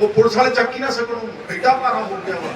ਉਹ ਪੁਲਿਸ ਵਾਲੇ ਚੱਕੀ ਨਾ ਸਕਣ, ਐਡਾ ਭਾਰਾ ਹੋ ਗਿਆ ਵਾ।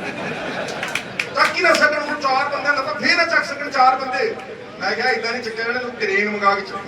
ਚੱਕੀ ਨਾ ਸਕਣ, ਹੁਣ ਚਾਰ ਬੰਦੇ ਲੱਗਾ ਫੇਰ ਨਾ ਚੱਕ ਸਕਣ ਚਾਰ ਬੰਦੇ। ਮੈਂ ਕਿਹਾ ਇਦਾਂ ਨਹੀਂ ਚੱਕਿਆ ਇਹਨਾਂ ਨੂੰ ਕ੍ਰੇਨ ਮੰਗਾ ਕੇ ਚੱਕੋ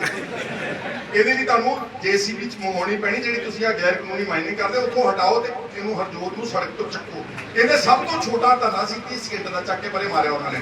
ਇਹਦੇ ਲਈ ਤੁਹਾਨੂੰ ਜੀਸੀਬੀ ਚ ਮੰਗਾਉਣੀ ਪੈਣੀ, ਜਿਹੜੀ ਤੁਸੀਂ ਆ ਗੈਰ ਕਾਨੂੰਨੀ ਮਾਈਨਿੰਗ ਕਰਦੇ, ਉੱਥੋਂ ਹਟਾਓ ਤੇ ਇਹਨੂੰ ਹਰਜੋਤ ਨੂੰ ਸੜਕ ਤੋਂ ਚੱਕੋ। ਇਹਦੇ ਸਭ ਤੋਂ ਛੋਟਾ ਧੰਦਾ ਸੀ 30 ਸਕਿੰਟ ਦਾ ਚੱਕ ਕੇ ਪਰੇ ਮਾਰਿਆ ਉਹਨਾਂ ਨੇ।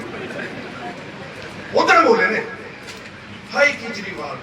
ਉਧਰ ਬੋਲੇ ਨੇ ਹਾਈ ਕੇਜਰੀਵਾਲ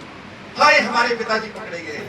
ਹਾਏ ਹਮਾਰੇ ਪਿਤਾ ਜੀ ਪਕੜੇ ਗਏ।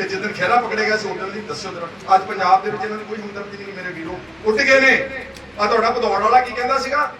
ਤੇ ਜਿੱਦਣ ਖੇਰਾ ਪਕੜੇ ਗਿਆ ਸੀ ਉਦੋਂ ਦੀ ਦੱਸਿਓ ਜਰਾ। ਅੱਜ ਪੰਜਾਬ ਦੇ ਵਿੱਚ ਇਹਨਾਂ ਦੀ ਕੋਈ ਹਮਦਰਦੀ ਨਹੀਂ ਮੇਰੇ ਵੀਰੋ। ਉੱਠ ਗਏ ਨੇ। ਆ ਤੁਹਾਡਾ ਭਦੌੜ ਵਾਲਾ ਕੀ ਕਹਿੰਦਾ ਸੀਗਾ?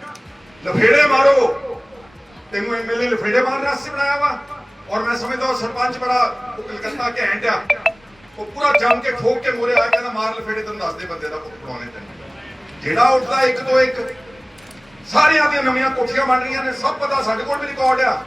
ਲਫੇੜੇ ਮਾਰੋ। ਤੈਨੂੰ ਐਮਐਲਏ ਲਫੇੜੇ ਮਾਰਨ ਵਾਸਤੇ ਬਣਾਇਆ ਵਾ। ਔਰ ਮੈਂ ਸਮਝਦਾ ਸਰਪੰਚ ਬੜਾ ਕਲਕੱਤਾ ਘੈਂਟ ਆ। ਉਹ ਪੂਰਾ ਜੰਮ ਕੇ ਠੋਕ ਕੇ ਮੋਰੇ ਆ ਕਹਿੰਦਾ ਮਾਰ ਲਫੇੜੇ, ਤੈਨੂੰ ਦੱਸਦੇ ਬੰਦੇ ਦਾ ਪੁੱਤ ਬਣਾਉਣੇ ਤੈਨੂੰ। ਜਿਹੜਾ ਉੱਠਦਾ ਇੱਕ ਤੋਂ ਇੱਕ, ਸਾਰਿਆਂ ਦੀਆਂ ਨਵੀਆਂ ਕੋਠੀਆਂ ਬਣ ਰਹੀਆਂ ਨੇ, ਸਭ ਪਤਾ ਸਾਡੇ ਕੋਲ ਵੀ ਰਿਕਾਰਡ ਆ।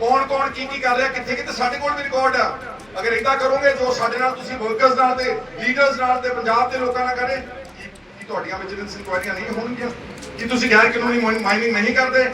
ਕੌਣ ਕੌਣ ਕੀ ਕੀ ਕਰ ਰਿਹਾ ਕਿੱਥੇ ਕਿੱਥੇ ਸਾਡੇ ਕੋਲ ਵੀ ਰਿਕਾਰਡ ਆ। ਅਗਰ ਇਦਾਂ ਕਰੋਗੇ ਜੋ ਸਾਡੇ ਨਾਲ ਤੁਸੀਂ ਵਰਕਰਸ ਨਾਲ ਤੇ ਲੀਡਰਸ ਨਾਲ ਤੇ ਪੰਜਾਬ ਦੇ ਲੋਕਾਂ ਨਾਲ ਕਰੇ, ਕੀ ਤੁਹਾਡੀਆਂ ਵਿਜੀਲੈਂਸ ਇਨਕੁਆਇਰੀਆਂ ਨਹੀਂ ਹੋਣਗੀਆਂ? ਕਿ ਤੁਸੀਂ ਗੈਰ ਕਾਨੂੰਨੀ ਮਾਈਨਿੰਗ ਨਹੀਂ ਕਰਦੇ?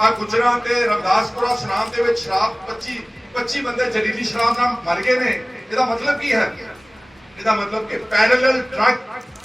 ਆ ਗੁਜਰਾ ਤੇ ਰਵਦਾਸਪੁਰਾ ਸੁਨਾਮ ਦੇ ਵਿੱਚ ਸ਼ਰਾਬ 25 25 ਬੰਦੇ ਜ਼ਹਿਰੀਲੀ ਸ਼ਰਾਬ ਨਾਲ ਮਰ ਗਏ ਨੇ। ਇਹਦਾ ਮਤਲਬ ਕੀ ਹੈ? ਇਹਦਾ ਮਤਲਬ ਕਿ parallel drug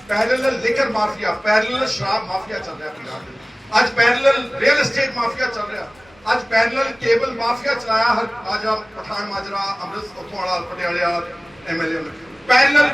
parallel liquor mafia parallel ਸ਼ਰਾਬ ਮਾਫੀਆ ਚੱਲ ਰਿਹਾ ਪੰਜਾਬ ਦੇ ਅੱਜ ਪੈਰਲਲ ਰੀਅਲ ਏਸਟੇਟ ਮਾਫੀਆ ਚੱਲ ਰਿਹਾ। ਅੱਜ ਪੈਰਲਲ ਕੇਬਲ ਮਾਫੀਆ ਚਲਾਇਆ ਹਰ ਅੱਜ ਪਠਾਨ ਮਾਜਰਾ, ਅੰਮ੍ਰਿਤ ਉੱਥੋਂ ਵਾਲਾ ਪਟਿਆਲੇ ਵਾਲਾ। ਐਮਐਲਏ ਪੈਰਲਲ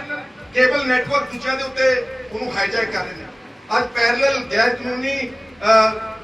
ਕੇਬਲ ਨੈਟਵਰਕ ਦੂਜਿਆਂ ਦੇ ਉੱਤੇ ਉਹਨੂੰ ਹਾਈਜੈਕ ਕਰ ਰਹੇ ਨੇ। ਅੱਜ ਪੈਰਲਲ ਗੈਰ ਕਾਨੂੰਨੀ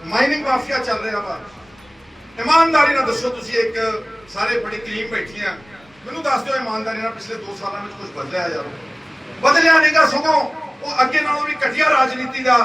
ਮਾਈਨਿੰਗ ਮਾਫੀਆ ਚੱਲ ਰਿਹਾ ਵਾ। ਇਮਾਨਦਾਰੀ ਨਾਲ ਦੱਸੋ ਤੁਸੀਂ ਇੱਕ ਸਾਰੇ ਬੜੀ ਕਲੀਨ ਬੈਠੀਆਂ ਮੈਨੂੰ ਦੱਸ ਦਿਓ ਇਮਾਨਦਾਰੀ ਨਾਲ ਪਿਛਲੇ 2 ਸਾਲਾਂ ਵਿੱਚ ਕੁਝ ਬਦਲਿਆ ਯਾਰ ਬਦਲਿਆ ਨਹੀਂਗਾ ਸਗੋਂ ਉਹ ਅੱਗੇ ਨਾਲੋਂ ਵੀ ਘਟੀਆ ਰਾਜਨੀਤੀ ਦਾ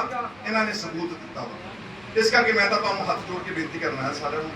ਇਹਨਾਂ ਨੇ ਸਬੂਤ ਦਿੱਤਾ ਵਾ। ਇਸ ਕਰਕੇ ਮੈਂ ਤਾਂ ਤੁਹਾਨੂੰ ਹੱਥ ਜੋੜ ਕੇ ਬੇਨਤੀ ਕਰਨਾ ਹੈ ਸਾਰਿਆਂ ਨੂੰ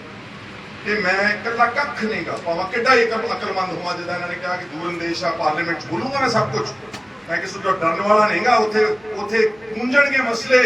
ਕਿ ਮੈਂ ਇਕੱਲਾ ਕੱਖ ਨਹੀਂਗਾ ਭਾਵੇਂ ਕਿੱਡਾ ਇੱਕ ਅਕਲਮੰਦ ਹੋਵਾਂ, ਜਿੱਦਾਂ ਇਹਨਾਂ ਨੇ ਕਿਹਾ ਕਿ ਦੂਰ ਅੰਦੇਸ਼ ਆ, ਪਾਰਲੀਮੈਂਟ 'ਚ ਬੋਲੂੰਗਾ ਮੈਂ ਸਭ ਕੁਝ ਮੈਂ ਕਿਸੇ ਤੋਂ ਡਰਨ ਵਾਲਾ ਨਹੀਂਗਾ ਉੱਥੇ ਉੱਥੇ ਗੂੰਜਣਗੇ ਮਸਲੇ।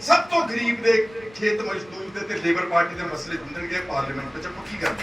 ਸਭ ਤੋਂ ਗਰੀਬ ਦੇ ਖੇਤ ਮਜ਼ਦੂਰ ਦੇ ਤੇ ਲੇਬਰ ਪਾਰਟੀ ਦੇ ਮਸਲੇ ਗੂੰਜਣਗੇ, ਪਾਰਲੀਮੈਂਟ ਵਿੱਚ ਆਪਾਂ ਕੀ ਕਰਨਾ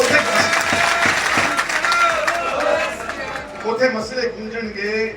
ਉੱਥੇ ਉੱਥੇ ਮਸਲੇ ਗੂੰਜਣਗੇ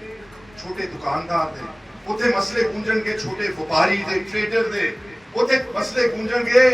ਛੋਟੇ ਦੁਕਾਨਦਾਰ ਦੇ, ਉੱਥੇ ਮਸਲੇ ਗੂੰਜਣਗੇ ਛੋਟੇ ਵਪਾਰੀ ਦੇ, ਟ੍ਰੇਡਰ ਦੇ। ਉੱਥੇ ਮਸਲੇ ਗੂੰਜਣਗੇ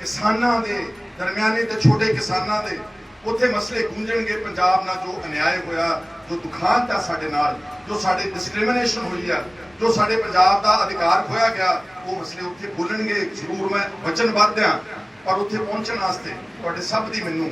ਕਿਸਾਨਾਂ ਦੇ, ਦਰਮਿਆਨੇ ਤੇ ਛੋਟੇ ਕਿਸਾਨਾਂ ਦੇ। ਉੱਥੇ ਮਸਲੇ ਗੂੰਜਣਗੇ ਪੰਜਾਬ ਨਾਲ ਜੋ ਅਨਿਆਏ ਹੋਇਆ, ਜੋ ਦੁਖਾਂਤ ਆ ਸਾਡੇ ਨਾਲ, ਜੋ ਸਾਡੇ ਡਿਸਕ੍ਰਿਮੀਨੇਸ਼ਨ ਹੋਈ ਆ, ਜੋ ਸਾਡੇ ਪੰਜਾਬ ਦਾ ਅਧਿਕਾਰ ਖੋਇਆ ਗਿਆ, ਉਹ ਮਸਲੇ ਉੱਥੇ ਬੋਲਣਗੇ ਜ਼ਰੂਰ ਮੈਂ ਵਚਨਬੱਧ ਆ ਪਰ ਉੱਥੇ ਪਹੁੰਚਣ ਵਾਸਤੇ ਤੁਹਾਡੇ ਸਭ ਦੀ ਮੈਨੂੰ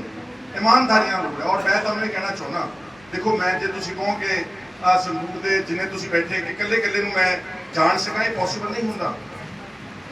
ਇਮਾਨਦਾਰੀ ਨਾਲ ਲੋੜ ਹੈ। ਔਰ ਮੈਂ ਤੁਹਾਨੂੰ ਇਹ ਕਹਿਣਾ ਚਾਹੁੰਦਾ, ਦੇਖੋ ਮੈਂ ਜੇ ਤੁਸੀਂ ਕਹੋ ਕਿ ਆ ਸੰਦੂਕ ਦੇ ਜਿੰਨੇ ਤੁਸੀਂ ਬੈਠੇ ਕਿ ਇਕੱਲੇ ਇਕੱਲੇ ਨੂੰ ਮੈਂ ਜਾਣ ਸਕਾਂ, ਇਹ ਪੋਸੀਬਲ ਨਹੀਂ ਹੁੰਦਾ।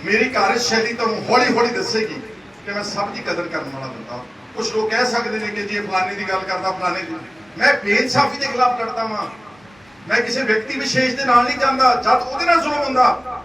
ਮੇਰੀ ਕਾਰਜਸ਼ੈਲੀ ਤੁਹਾਨੂੰ ਹੌਲੀ ਹੌਲੀ ਦੱਸੇਗੀ ਕਿ ਮੈਂ ਸਭ ਦੀ ਕਦਰ ਕਰਨ ਵਾਲਾ ਬੰਦਾ ਕੁਝ ਲੋਕ ਕਹਿ ਸਕਦੇ ਨੇ ਕਿ ਜੀ ਇਹ ਫਲਾਣੇ ਦੀ ਗੱਲ ਕਰਦਾ ਫਲਾਣੇ ਦੀ। ਮੈਂ ਬੇਇਨਸਾਫੀ ਦੇ ਖਿਲਾਫ ਲੜਦਾ ਵਾਂ। ਮੈਂ ਕਿਸੇ ਵਿਅਕਤੀ ਵਿਸ਼ੇਸ਼ ਦੇ ਨਾਲ ਨਹੀਂ ਜਾਂਦਾ, ਜਦ ਉਹਦੇ ਨਾਲ ਜ਼ੁਲਮ ਹੁੰਦਾ।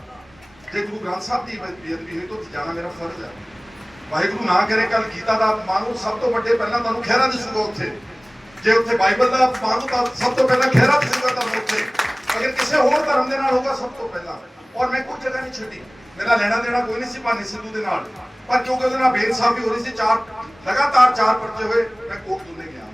ਜੇ ਗੁਰੂ ਗ੍ਰੰਥ ਸਾਹਿਬ ਦੀ ਬੇਅਦਬੀ ਹੋਈ ਤਾਂ ਜਾਣਾ ਮੇਰਾ ਫਰਜ਼ ਹੈ। ਵਾਹਿਗੁਰੂ ਨਾ ਕਰੇ ਕੱਲ ਗੀਤਾ ਦਾ ਅਪਮਾਨ ਹੋ ਸਭ ਤੋਂ ਵੱਡੇ ਪਹਿਲਾਂ ਤੁਹਾਨੂੰ ਖਹਿਰਾ ਦਿਸੂਗਾ ਉੱਥੇ। ਜੇ ਉੱਥੇ ਬਾਈਬਲ ਦਾ ਅਪਮਾਨ, ਤਾਂ ਸਭ ਤੋਂ ਪਹਿਲਾਂ ਖਹਿਰਾ ਦਿਸੂਗਾ ਤੁਹਾਨੂੰ ਉੱਥੇ। ਅਗਰ ਕਿਸੇ ਹੋਰ ਧਰਮ ਦੇ ਨਾਲ ਹੋਗਾ ਸਭ ਤੋਂ ਪਹਿਲਾਂ। ਔਰ ਮੈਂ ਕੋਈ ਜਗ੍ਹਾ ਨਹੀਂ ਛੱਡੀ। ਮੇਰਾ ਲੈਣਾ ਦੇਣਾ ਕੋਈ ਨਹੀਂ ਸੀ ਭਾਨੀ ਸਿੱਧੂ ਦੇ ਨਾਲ। ਪਰ ਕਿਉਂਕਿ ਉਹਦੇ ਨਾਲ ਬੇਇਨਸਾਫੀ ਹੋ ਰਹੀ ਸੀ, ਚਾਰ ਲਗਾਤਾਰ ਚਾਰ ਪਰਚੇ ਹੋਏ, ਮੈਂ ਕੋਟ ਦੁੰਨੇ ਗਿਆ।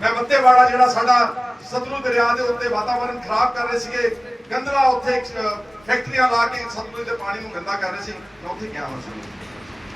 ਮੈਂ ਮੱਤੇਵਾੜਾ, ਜਿਹੜਾ ਸਾਡਾ ਸਤਲੁਜ ਦਰਿਆ ਦੇ ਉੱਤੇ ਵਾਤਾਵਰਣ ਖਰਾਬ ਕਰ ਰਹੇ ਸੀਗੇ ਗੰਦਲਾ ਉੱਥੇ ਫੈਕਟਰੀਆਂ ਲਾ ਕੇ ਸਤਲੁਜ ਦੇ ਪਾਣੀ ਨੂੰ ਗੰਦਾ ਕਰ ਰਹੇ ਸੀ, ਮੈਂ ਉੱਥੇ ਗਿਆ ਹਾਂ ਸੀ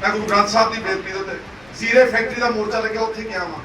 ਮੈਂ ਗੁਰੂ ਗ੍ਰੰਥ ਸਾਹਿਬ ਦੀ ਬੇਨਤੀ ਦੇ ਉੱਤੇ ਜ਼ੀਰੇ ਫੈਕਟਰੀ ਦਾ ਮੋਰਚਾ ਲੱਗਿਆ, ਉੱਥੇ ਗਿਆ ਵਾਂ।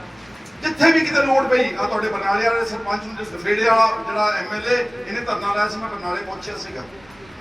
ਜਿੱਥੇ ਵੀ ਕਿਤੇ ਲੋੜ ਪਈ ਆ ਤੁਹਾਡੇ ਬਰਨਾਲੇ ਵਾਲੇ ਸਰਪੰਚ ਨੂੰ ਦੰਬੇੜੇ ਵਾਲਾ ਜਿਹੜਾ ਐਮਐਲਏ ਇਹਨੇ ਧਰਨਾ ਲਾਇਆ ਸੀ, ਮੈਂ ਬਰਨਾਲੇ ਪਹੁੰਚਿਆ ਸੀਗਾ।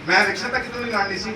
ਮੈਂ ਰਿਕਸ਼ਾ ਤਾਂ ਕਿਤੋਂ ਨਹੀਂ ਲੜਨੀ ਸੀ।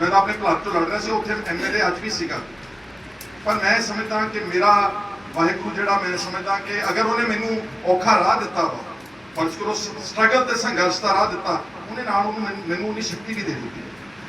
ਮੈਂ ਤਾਂ ਆਪਣੇ ਭਲਾ ਤੋਂ ਲੜ ਰਿਹਾ ਸੀ, ਉੱਥੇ ਐਮਐਲਏ ਅੱਜ ਵੀ ਸੀਗਾ। ਪਰ ਮੈਂ ਸਮਝਦਾ ਕਿ ਮੇਰਾ ਵਾਹਿਗੁਰੂ ਜਿਹੜਾ ਮੈਂ ਸਮਝਦਾ ਕਿ ਅਗਰ ਉਹਨੇ ਮੈਨੂੰ ਔਖਾ ਰਾਹ ਦਿੱਤਾ ਵਾ, ਫਰਜ਼ ਕਰੋ ਸਟਰਗਲ ਤੇ ਸੰਘਰਸ਼ ਦਾ ਰਾਹ ਦਿੱਤਾ, ਉਹਨੇ ਨਾਲ ਉਹਨੂੰ ਮੈਨੂੰ- ਮੈਨੂੰ ਉਹਦੀ ਸ਼ਕਤੀ ਵੀ ਦੇ ਦਿੱਤੀ।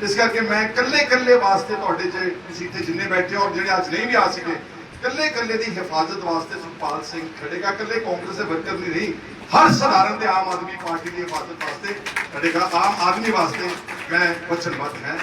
ਇਸ ਕਰਕੇ ਮੈਂ ਇਕੱਲੇ ਇਕੱਲੇ ਵਾਸਤੇ ਤੁਹਾਡੇ ਜੇ ਤੁਸੀਂ ਇੱਥੇ ਜਿੰਨੇ ਬੈਠੇ ਹੋ ਔਰ ਜਿਹੜੇ ਅੱਜ ਨਹੀਂ ਵੀ ਆ ਸਕੇ ਇਕੱਲੇ ਇਕੱਲੇ ਦੀ ਹਿਫਾਜ਼ਤ ਵਾਸਤੇ ਸੁਖਪਾਲ ਸਿੰਘ ਖੜੇਗਾ ਇਕੱਲੇ ਕਾਂਗਰਸ ਦੇ ਵਰਕਰ ਨਹੀਂ ਨਹੀਂ ਹਰ ਸਧਾਰਨ ਤੇ ਆਮ ਆਦਮੀ ਪਾਰਟੀ ਦੀ ਹਿਫਾਜ਼ਤ ਵਾਸਤੇ ਖੜੇਗਾ ਆਮ ਆਦਮੀ ਵਾਸਤੇ ਮੈਂ ਵਚਨਬੱਧ ਹਾਂ।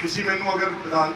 ਤੁਸੀਂ ਮੈਨੂੰ ਅਗਰ ਵਿਧਾਨ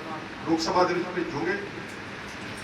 ਲੋਕ ਸਭਾ ਦੇ ਵਿੱਚ ਭੇਜੋਗੇ,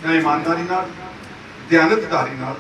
ਮੈਂ ਇਮਾਨਦਾਰੀ ਨਾਲ ਧਿਆਨਤਦਾਰੀ ਨਾਲ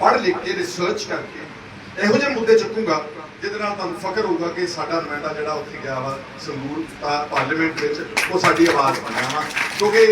ਪੜ੍ਹ ਲਿਖ ਕੇ ਰਿਸਰਚ ਕਰਕੇ ਇਹੋ ਜਿਹੇ ਮੁੱਦੇ ਚੁੱਕੂਗਾ, ਜਿਹਦੇ ਨਾਲ ਤੁਹਾਨੂੰ ਫਖਰ ਹੋਊਗਾ ਕਿ ਸਾਡਾ ਨੁਮਾਇੰਦਾ ਜਿਹੜਾ ਉੱਥੇ ਗਿਆ ਵਾ, ਸੰਗਰੂਰ ਪਾਰਲੀਮੈਂਟ ਵਿੱਚ, ਉਹ ਸਾਡੀ ਆਵਾਜ਼ ਬਣਿਆ ਵਾ। ਕਿਉਂਕਿ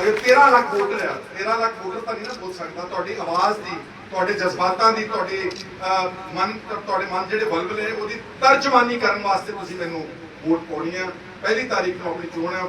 ਅਗਰ 13 ਲੱਖ ਵੋਟਰ ਆ 13 ਲੱਖ ਵੋਟਰ ਤਾਂ ਨਹੀਂ ਨਾ ਬੋਲ ਸਕਦਾ, ਤੁਹਾਡੀ ਆਵਾਜ਼ ਦੀ ਤੁਹਾਡੇ ਜਜ਼ਬਾਤਾਂ ਦੀ ਤੁਹਾਡੇ ਅਹ, ਮਨ ਤੁਹਾਡੇ ਮਨ ਜਿਹੜੇ ਬਲਬਲੇ ਉਹਦੀ ਤਰਜਮਾਨੀ ਕਰਨ ਵਾਸਤੇ ਤੁਸੀਂ ਮੈਨੂੰ ਵੋਟ ਪਾਉਣੀ ਆ। ਪਹਿਲੀ ਤਾਰੀਖ ਨੂੰ ਆਪਣੀ ਚੋਣ ਆ।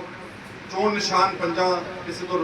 ਚੋਣ ਨਿਸ਼ਾਨ ਪੰਜਾ ਕਿਸੇ ਤੋਂ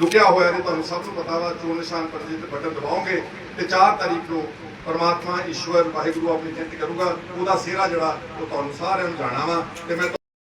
ਲੁਕਿਆ ਹੋਇਆ ਨਹੀਂ ਤੁਹਾਨੂੰ ਸਭ ਨੂੰ ਪਤਾ ਵਾ ਚੋਣ ਨਿਸ਼ਾਨ ਪੰਜੇ ਤੇ ਬਟਨ ਦਬਾਓਗੇ ਤੇ 4 ਤਾਰੀਖ ਨੂੰ ਪਰਮਾਤਮਾ ਈਸ਼ਵਰ ਵਾਹਿਗੁਰੂ ਆਪਣੀ ਜਿੱਤ ਕਰੂਗਾ। ਉਹਦਾ ਸਿਹਰਾ ਜਿਹੜਾ ਉਹ ਤੁਹਾਨੂੰ ਸਾਰਿਆਂ ਨੂੰ ਜਾਣਾ ਵਾ ਤੇ ਮੈਂ